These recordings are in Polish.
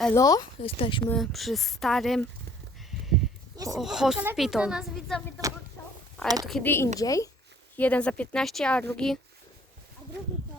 Elo, jesteśmy przy starym, Jest O, o, hospital. ale to kiedy indziej. Jeden za 15, a drugi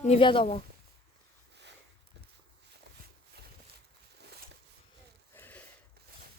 nie wiadomo.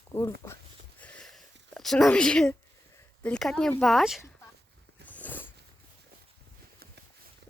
Kurwa. Zaczynam się delikatnie bać.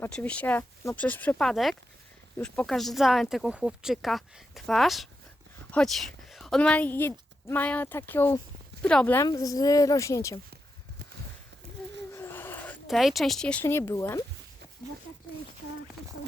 Oczywiście, no przez przypadek już pokazałem tego chłopczyka twarz. Choć on ma, ma taki problem z rośnięciem. Tej części jeszcze nie byłem. Jeszcze to są.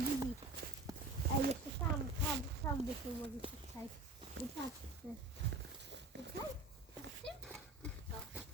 Ej, jeszcze tam, tam, tam byśmy mogli przejść. I patrzcie. Tutaj? Patrzcie?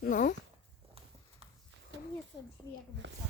No. To nie są drzwi jakby co.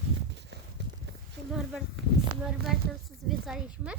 Norbert, z Norbertem zwiedzaliśmy.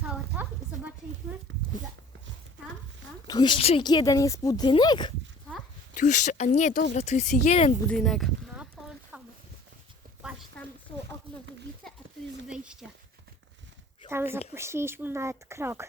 Całe to i zobaczyliśmy. Tu jeszcze jeden jest budynek? Tak? Tu jeszcze, a nie, dobra, tu jest jeden budynek. No, połączone. Patrz, tam są okno wybite, a tu jest wyjście. Tam zapuściliśmy nawet krok.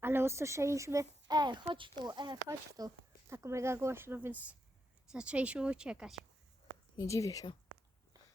Ale usłyszeliśmy, e, chodź tu, e, chodź tu. Tak mega głośno, więc zaczęliśmy uciekać. Nie dziwię się.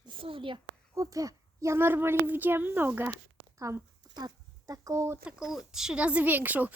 Dosłownie, chłopie, ja normalnie widziałem nogę tam. Ta, taką, taką trzy razy większą.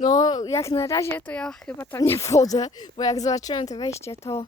No, jak na razie to ja chyba tam nie wchodzę, bo jak zobaczyłem to wejście, to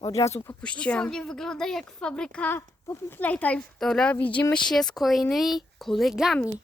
od razu popuściłem. Dosłownie wygląda jak fabryka Poppy Playtime. Dobra, widzimy się z kolejnymi kolegami.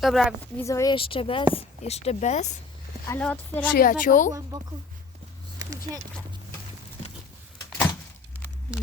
Dobra, widzowie, jeszcze bez, jeszcze bez. Ale otwieramy Przyjaciół? mega głęboką dziękę.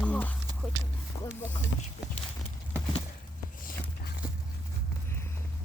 O, chodź głęboko musi być.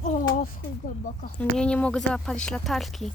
O, chuj głęboko. No nie, nie mogę zapalić latarki.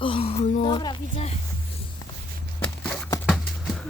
O, no. Dobra, widzę.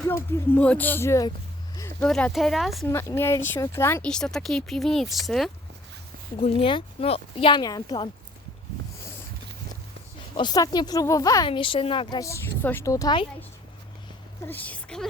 Ja pierdolę. Maciek. Dobra, teraz mieliśmy plan iść do takiej piwnicy. Ogólnie. No, ja miałem plan. Ostatnio próbowałem jeszcze nagrać coś tutaj. Teraz się z kamerą.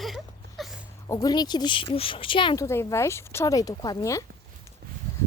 Ogólnie kiedyś już chciałem tutaj wejść, wczoraj dokładnie.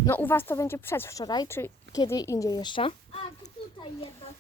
No u was to będzie przedwczoraj, czy kiedy indziej jeszcze? A, to tutaj jednak.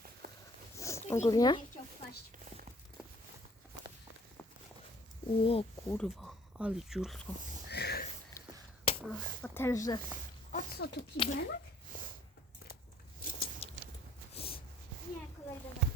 Ogólnie? Nie chciał wpaść. O kurwa, ale dziursko. Potężne. O co tu kibelek? Nie, kolejny raz.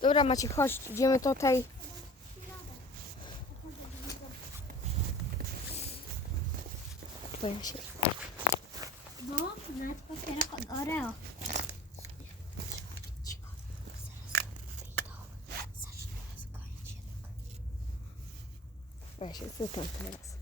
Dobra Maciek, chodź, idziemy tutaj. Twoja się. No, nawet papierek od Oreo. Się sypam teraz.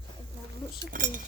Muszę wyjść.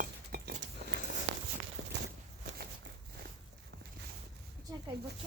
Czekaj, bo tu,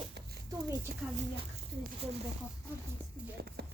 tu mnie ciekawi, jak tu jest głęboko. O, tu jest.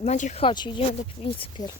Maciek, chodź, idziemy do piwnicy pierw.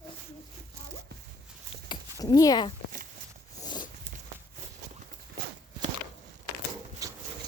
To jest jeszcze ale? Nie.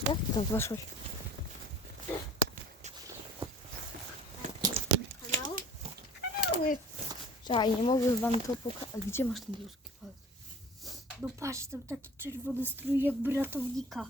Jak tam weszłeś? Kanał? Kanały. Czekaj, nie mogę wam to pokazać. Gdzie masz ten ludzki palec? No patrz, tam taki czerwony strój jakby ratownika.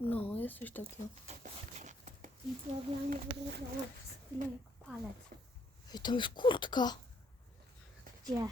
No, jest coś takiego. I to realnie wyglądało przez chwilę jak palec. Ej, tam jest kurtka. Gdzie?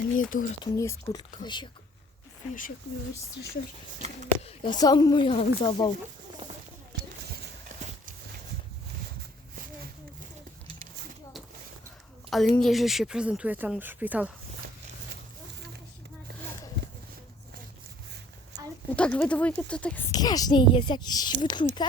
A nie, dobra, to nie jest kurtka. Wiesz jak, wiesz jak mnie wystraszyłeś? Ja sam miałem zawał. Ale nieźle się prezentuje ten szpital. No tak we dwójkę to tak strasznie jest. Jakiś we trójkę,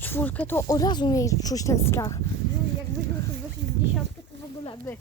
czwórkę to od razu mieli czuć ten strach. no, jakbyśmy tu weszli w dziesiątkę, to w ogóle by.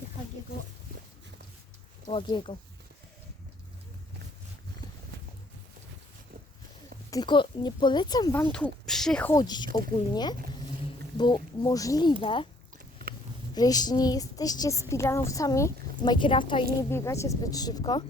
Nie takiego Łagiego. Tylko nie polecam wam tu przychodzić ogólnie, bo możliwe, że jeśli nie jesteście spilanowcami Minecrafta i nie biegacie zbyt szybko,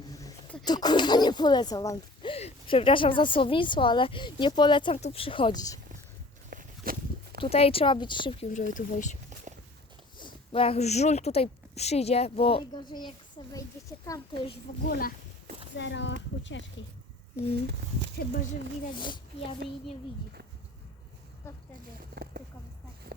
to kurwa nie polecam wam. Przepraszam za słownictwo, ale nie polecam tu przychodzić. Tutaj trzeba być szybkim, żeby tu wejść. Bo jak żul tutaj przyjdzie, bo... Najgorzej jak sobie wejdziecie tam, to już w ogóle zero ucieczki. Mm, Chyba, że widać, że pijany i nie widzi. To wtedy tylko wystarczy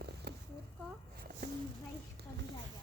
szybko i wejść pod ziemię.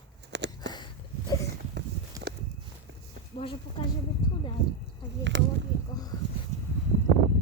Może pokażemy tunel takiego ładnego.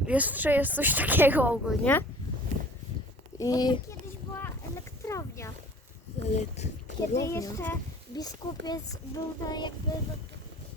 jeszcze jest coś takiego ogólnie. I... Bo to kiedyś była elektrownia. Kiedy jeszcze biskupiec był na jakby...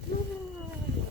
No, no, no, no, no.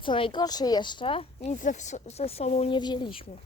Co najgorsze jeszcze, nic ze, ze sobą nie wzięliśmy.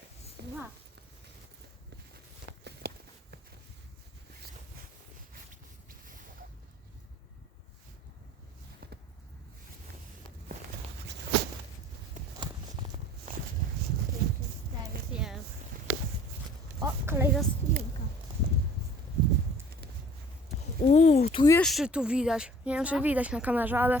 Uuu, tu jeszcze tu widać. Nie wiem, czy widać na kamerze, ale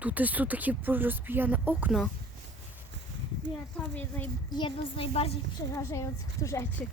tu też są takie rozbijane okna. Nie, tam jest naj, jedno z najbardziej przerażających tu rzeczy.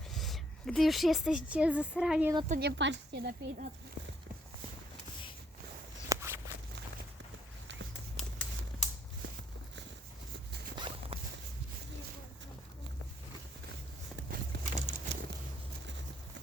Gdy już jesteście zasrani, no to nie patrzcie lepiej na to.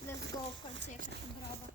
Let's go, w końcu jakaś brawa.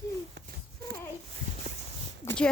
Ty, spray, Gdzie?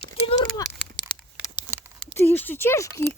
Ty norma... Ty jeszcze ciężki.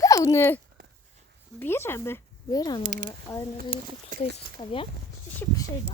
Pełny. Bierzemy. Bieramy, ale na razie to tutaj zostawię. To się przyda.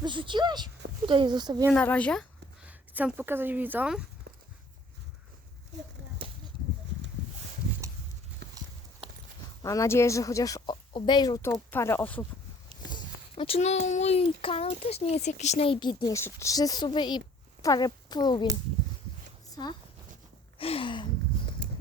Wyrzuciłeś? Tutaj zostawię na razie. Chcę pokazać widzom. Mam nadzieję, że chociaż obejrzą to parę osób. Znaczy, no mój kanał też nie jest jakiś najbiedniejszy. Trzy suby i parę polubień. Co?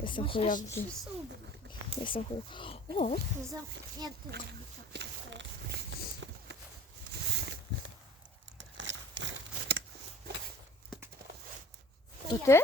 Jestem Masz chujowy. aż trzy suby. Jestem chujowy. O, Zamknięty to ty?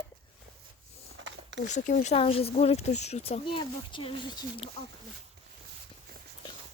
Już takie myślałam, że z góry ktoś rzuca. Nie, bo chciałem rzucić w okno.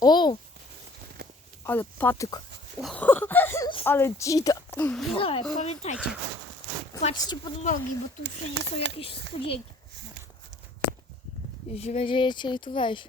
O! Ale patyk. Ale dzida. Widzowie, pamiętajcie. Patrzcie pod nogi, bo tu wszędzie są jakieś studzienki. Jeśli będziecie chcieli tu wejść.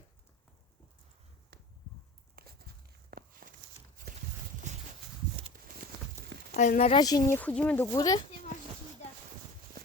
Ale na razie nie wchodzimy do góry.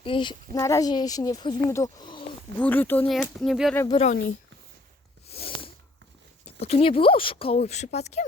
Jeśli, na razie jeśli nie wchodzimy do góry, to nie, nie biorę broni. Bo tu nie było szkoły przypadkiem?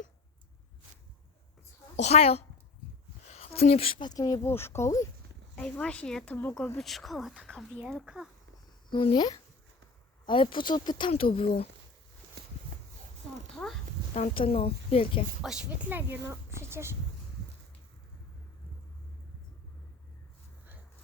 Ohio. Tu nie przypadkiem nie było szkoły? Ej, właśnie, to mogła być szkoła taka wielka. No nie? Ale po co by tam to było? Co to? Tamto no, wielkie. Oświetlenie, no przecież...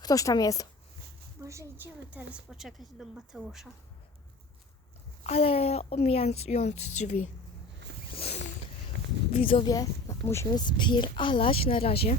Ktoś tam jest. Może idziemy teraz poczekać na Mateusza. ale omijając drzwi. Widzowie, musimy spieralać na razie,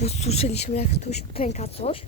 bo słyszeliśmy jak ktoś pęka coś.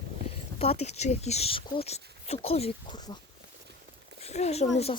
Patyk czy jakiś szkło, czy cokolwiek, kurwa. Przepraszam, no za,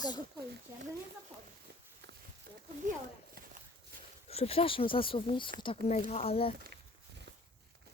przepraszam za słownictwo tak mega, ale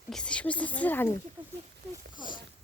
jesteśmy zesrani. Ciekaw jak to jest kolor.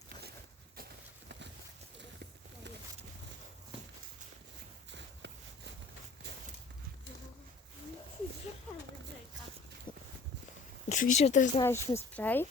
Oczywiście też znaleźliśmy spray.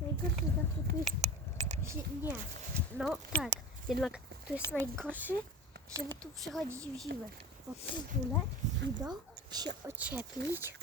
Najgorszy zawsze tu jest... Nie, no tak, jednak tu jest najgorszy, żeby tu przychodzić w zimę. Bo tu żule idą się ocieplić,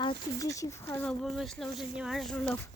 a tu dzieci wchodzą, bo myślą, że nie ma żulów.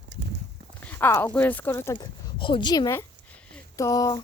A, ogólnie skoro tak chodzimy, to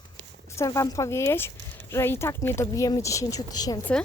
chcę Wam powiedzieć, że i tak nie dobijemy 10 tysięcy,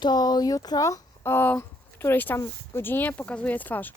to jutro o którejś tam godzinie pokazuję twarz.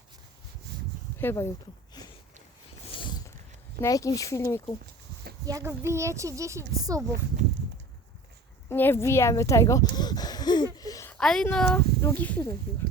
Chyba jutro. Na jakimś filmiku. Jak wbijecie 10 subów, Nie wbijemy tego. Ale no, drugi filmik już.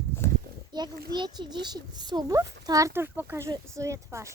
Jak wbijecie 10 subów, to Artur pokazuje twarz.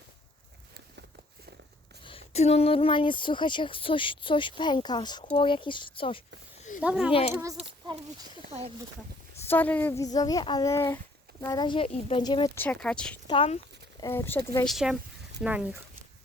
Ty no normalnie słychać jak coś, coś pęka, szkło jakieś czy coś. Dobra, Nie. możemy zostawić chyba jakby to. Sorry widzowie, ale na razie i będziemy czekać tam e, przed wejściem na nich.